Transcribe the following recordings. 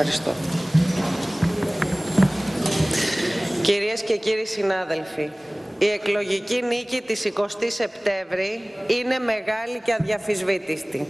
Ευχαριστώ. Κυρίες και κύριοι συνάδελφοι, η εκλογική νίκη της 20 Σεπτέμβρη είναι μεγάλη και αδιαφυσβήτηστη.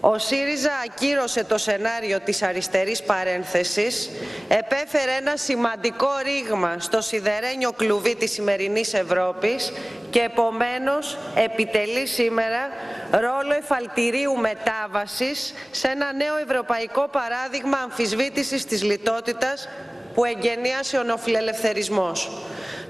Ο ΣΥΡΙΖΑ ακύρωσε το σενάριο της αριστερής παρένθεσης, επέφερε ένα σημαντικό ρήγμα στο σιδερένιο κλουβί της σημερινής Ευρώπης και επομένως επιτελεί σήμερα ρόλο εφαλτηρίου μετάβασης σε ένα νέο ευρωπαϊκό παράδειγμα αμφισβήτησης της λιτότητας που εγγενίασε ο νοφιλελευθερισμός.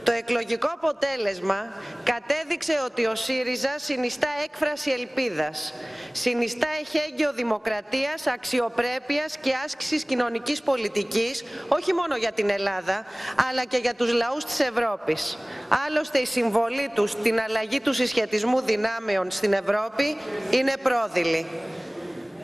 Το εκλογικό αποτέλεσμα κατέδειξε ότι ο ΣΥΡΙΖΑ συνιστά έκφραση ελπίδας, συνιστά εχέγγυο δημοκρατίας, αξιοπρέπειας και άσκησης κοινωνικής πολιτικής, όχι μόνο για την Ελλάδα, αλλά και για τους λαούς της Ευρώπης. Άλλωστε η συμβολή τους στην αλλαγή του συσχετισμού δυνάμεων στην Ευρώπη είναι πρόδειλη.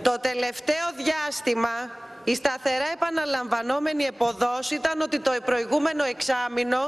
Το τελευταίο διάστημα η σταθερά επαναλαμβανόμενη εποδόση ήταν ότι το προηγούμενο εξάμεινο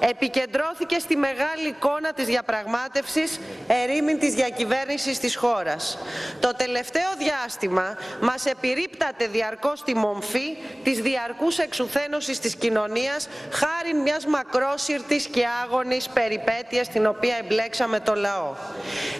επικεντρώθηκε στη μεγάλη εικόνα της διαπραγμάτευσης ερήμην της διακυβέρνησης της χώρας. Το τελευταίο διάστημα μας επιρρύπταται διαρκώς τη μομφή της διαρκούς εξουθένωσης της κοινωνίας χάρη μιας μακρόσυρτης και άγωνης περιπέτειας στην οποία εμπλέξαμε το λαό.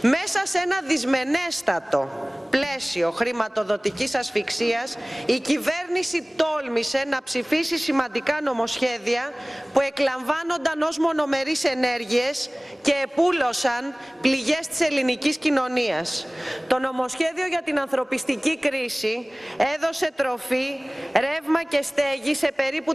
Μέσα σε ένα δυσμενέστατο πλαίσιο χρηματοδοτικής ασφυξίας η κυβέρνηση τόλμησε να ψηφίσει σημαντικά νομοσχέδια που εκλαμβάνονταν ως μονομερείς ενέργειες και επούλωσαν πληγές της ελληνικής κοινωνίας. Το νομοσχέδιο για την ανθρωπιστική κρίση έδωσε τροφή, ρεύμα και στέγη σε περίπου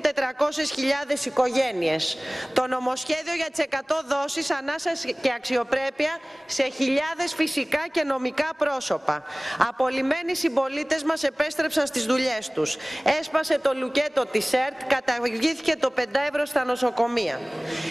400.000 οικογένειες. Το νομοσχέδιο για τις 100 δόσεις ανάσας και αξιοπρέπεια σε χιλιάδες φυσικά και νομικά πρόσωπα. Απολυμμένοι συμπολίτες μας επέστρεψαν στις δουλειές τους. Έσπασε το λουκέτο της ΕΡΤ, καταργήθηκε το 5 ευρώ στα νοσοκομεία.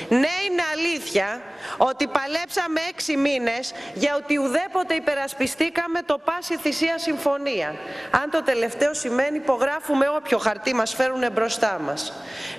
Ναι, είναι αλήθεια ότι παλέψαμε έξι μήνες για ότι ουδέποτε υπερασπιστήκαμε το πάση θυσία συμφωνία. Αν το τελευταίο σημαίνει υπογράφουμε όποιο χαρτί μας φέρουν μπροστά μας.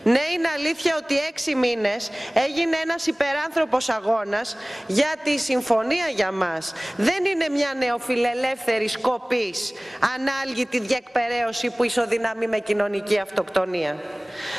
Ναι, είναι αλήθεια ότι έξι μήνες έγινε ένας υπεράνθρωπος αγώνας γιατί η συμφωνία για μας δεν είναι μια νεοφιλελεύθερη σκοπής ανάλγητη διεκπαιρέωση που ισοδυναμεί με κοινωνική αυτοκτονία.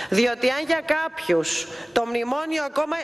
Διότι αν για κάποιους το μνημόνιο ακόμα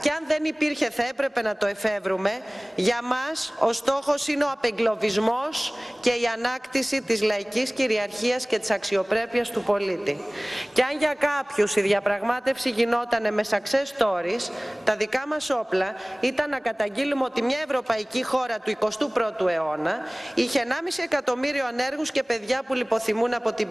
και αν δεν υπήρχε θα έπρεπε να το εφεύρουμε, για μας ο στόχος είναι ο απεγκλωβισμός και η ανάκτηση της λαϊκής κυριαρχίας και της αξιοπρέπειας του πολίτη. Και αν για κάποιους η διαπραγμάτευση γινόταν με success stories, τα δικά μας όπλα ήταν να καταγγείλουμε ότι μια ευρωπαϊκή χώρα του 21ου αιώνα είχε 1,5 εκατομμύριο ανέργους και παιδιά που λιποθυμούν από την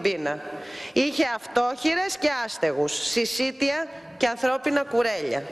πείνα. Είχε αυτόχειρες και άστεγους, συσίτια και ανθρώπινα κουρέλια.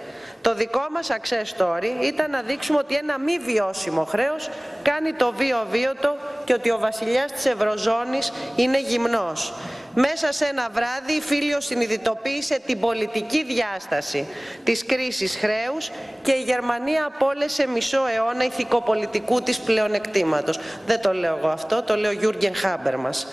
Το δικό μας success story ήταν να δείξουμε ότι ένα μη βιώσιμο χρέος κάνει το βίο βίωτο και ότι ο βασιλιάς της Ευρωζώνης είναι γυμνός. Μέσα σε ένα βράδυ η Φίλιο συνειδητοποίησε την πολιτική διάσταση της κρίσης χρέους και η Γερμανία απόλυσε μισό αιώνα ηθικοπολιτικού της πλεονεκτήματος. Δεν το λέω εγώ αυτό, το λέω Γιούργεν Χάμπερ μας.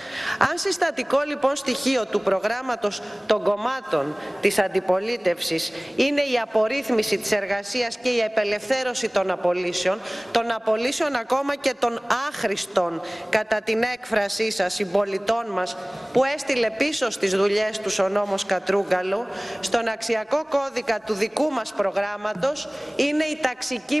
Αν συστατικό λοιπόν στοιχείο του προγράμματος των κομμάτων της αντιπολίτευσης είναι η απορρίθμιση της εργασίας και η επελευθέρωση των απολύσεων, των απολύσεων ακόμα και των άχρηστων κατά την έκφρασή σας συμπολιτών μας που έστειλε πίσω στις δουλειές τους ο νόμος Κατρούγκαλου, στον αξιακό κώδικα του δικού μας προγράμματος είναι η ταξική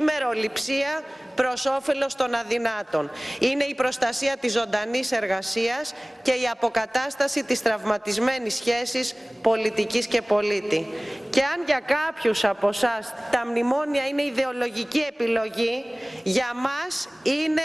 μεροληψία προς όφελος των αδυνάτων. Είναι η προστασία της ζωντανής εργασίας και η αποκατάσταση της τραυματισμένης σχέσης πολιτικής και πολίτη. Και αν για κάποιους από εσάς τα μνημόνια είναι ιδεολογική επιλογή, για μας είναι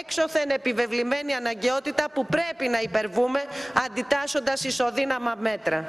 έξωθεν επιβεβλημένη αναγκαιότητα που πρέπει να υπερβούμε αντιτάσσοντας ισοδύναμα μέτρα.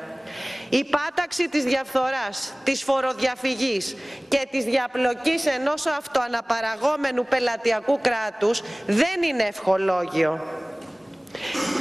Η πάταξη της διαφθοράς, της φοροδιαφυγής και της διαπλοκής ενός αυτοαναπαραγόμενου πελατειακού κράτους δεν είναι ευχολόγιο.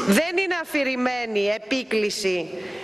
Δεν είναι αφηρημένη επίκληση ε,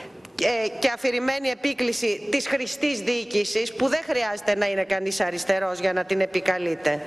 και αφηρημένη επίκληση της χρηστής διοίκησης που δεν χρειάζεται να είναι κανείς αριστερός για να την επικαλείται.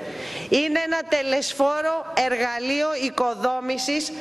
Είναι ένα τελεσφόρο εργαλείο οικοδόμησης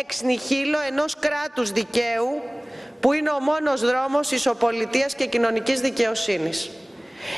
εξ νυχίλο ενός κράτους δικαίου που είναι ο μόνος δρόμος ισοπολιτείας και κοινωνικής δικαιοσύνης.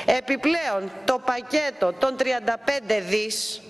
Επιπλέον, το πακέτο των 35 δις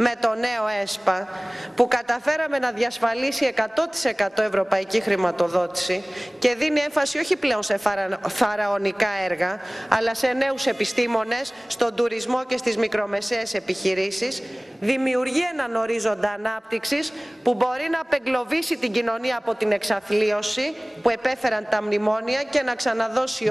με το νέο ΕΣΠΑ που καταφέραμε να διασφαλίσει 100% ευρωπαϊκή χρηματοδότηση και δίνει έμφαση όχι πλέον σε φαραωνικά έργα αλλά σε νέους επιστήμονες, στον τουρισμό και στις μικρομεσαίες επιχειρήσεις δημιουργεί έναν ορίζοντα ανάπτυξης που μπορεί να απεγκλωβίσει την κοινωνία από την εξαθλίωση που επέφεραν τα μνημόνια και να ξαναδώσει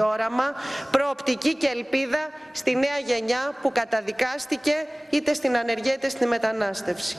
όραμα, προοπτική και ελπίδα στη νέα γενιά που καταδικάστηκε είτε στην ανεργία είτε στη μετανάστευση.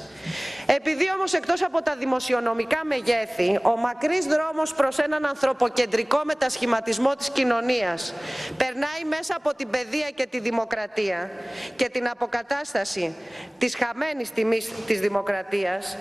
Επειδή όμως εκτός από τα δημοσιονομικά μεγέθη, ο μακρύς δρόμος προς έναν ανθρωποκεντρικό μετασχηματισμό της κοινωνίας περνάει μέσα από την παιδεία και τη δημοκρατία και την αποκατάσταση της χαμένης τιμής της δημοκρατίας,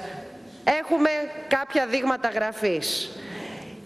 έχουμε κάποια δείγματα γραφής.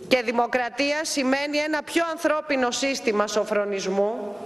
Και δημοκρατία σημαίνει ένα πιο ανθρώπινο σύστημα σοφρονισμού,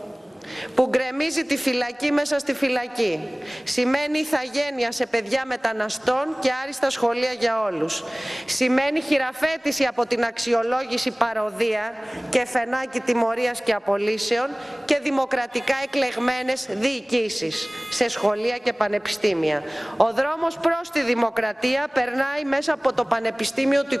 που γκρεμίζει τη φυλακή μέσα στη φυλακή. Σημαίνει ηθαγένεια σε παιδιά μεταναστών και άριστα σχολεία για όλους. Σημαίνει χειραφέτηση από την αξιολόγηση παροδία και φαινάκι τιμωρίας και απολύσεων και δημοκρατικά εκλεγμένες διοικήσεις σε σχολεία και πανεπιστήμια. Ο δρόμος προς τη δημοκρατία περνάει μέσα από το Πανεπιστήμιο του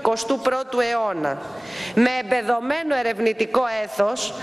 21ου αιώνα. Με εμπεδομένο ερευνητικό έθος,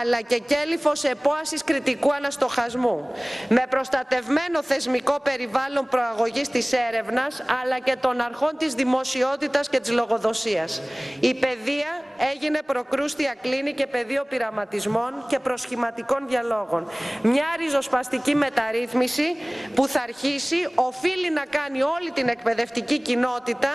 αλλά και κέλυφος επόασης κριτικού αναστοχασμού, με προστατευμένο θεσμικό περιβάλλον προαγωγής της έρευνας, αλλά και των αρχών της δημοσιότητας και της λογοδοσίας. Η παιδεία έγινε προκρούστια κλίνη και πεδίο πειραματισμών και προσχηματικών διαλόγων. Μια ριζοσπαστική μεταρρύθμιση που θα αρχίσει οφείλει να κάνει όλη την εκπαιδευτική κοινότητα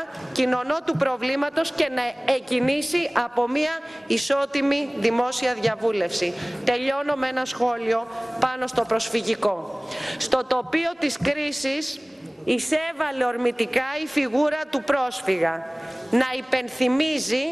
κοινωνό του προβλήματος και να εκκινήσει από μια ισότιμη δημόσια διαβούλευση. Τελειώνω με ένα σχόλιο πάνω στο προσφυγικό. Στο τοπίο της κρίσης εισέβαλε ορμητικά η φιγούρα του πρόσφυγα να υπενθυμίζει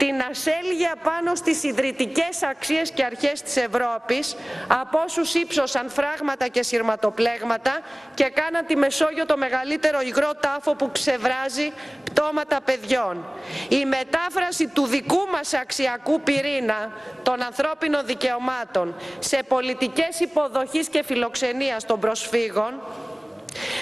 την ασέλγεια πάνω στις ιδρυτικές αξίες και αρχές της Ευρώπης από όσους ύψωσαν φράγματα και σειρματοπλέγματα και κάναν τη Μεσόγειο το μεγαλύτερο υγρό τάφο που ξεβράζει πτώματα παιδιών. Η μετάφραση του δικού μας αξιακού πυρήνα των ανθρώπινων δικαιωμάτων σε πολιτικές υποδοχής και φιλοξενίας των προσφύγων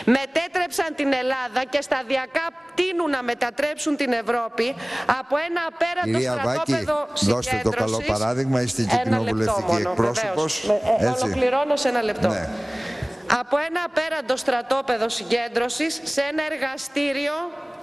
μετέτρεψαν την Ελλάδα και σταδιακά τείνουν να μετατρέψουν την Ευρώπη από ένα απέραντο Κυρία στρατόπεδο Βάκη, δώστε το καλό παράδειγμα, είστε και κοινοβουλευτική εκπρόσωπος. Ε, ολοκληρώνω σε ένα λεπτό. Ναι. Από ένα απέραντο στρατόπεδο συγκέντρωσης σε ένα εργαστήριο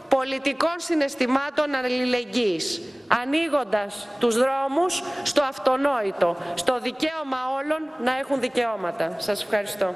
πολιτικών συναισθημάτων αλληλεγγύης, ανοίγοντας τους δρόμους στο αυτονόητο, στο δικαίωμα όλων να έχουν δικαιώματα. Σας ευχαριστώ.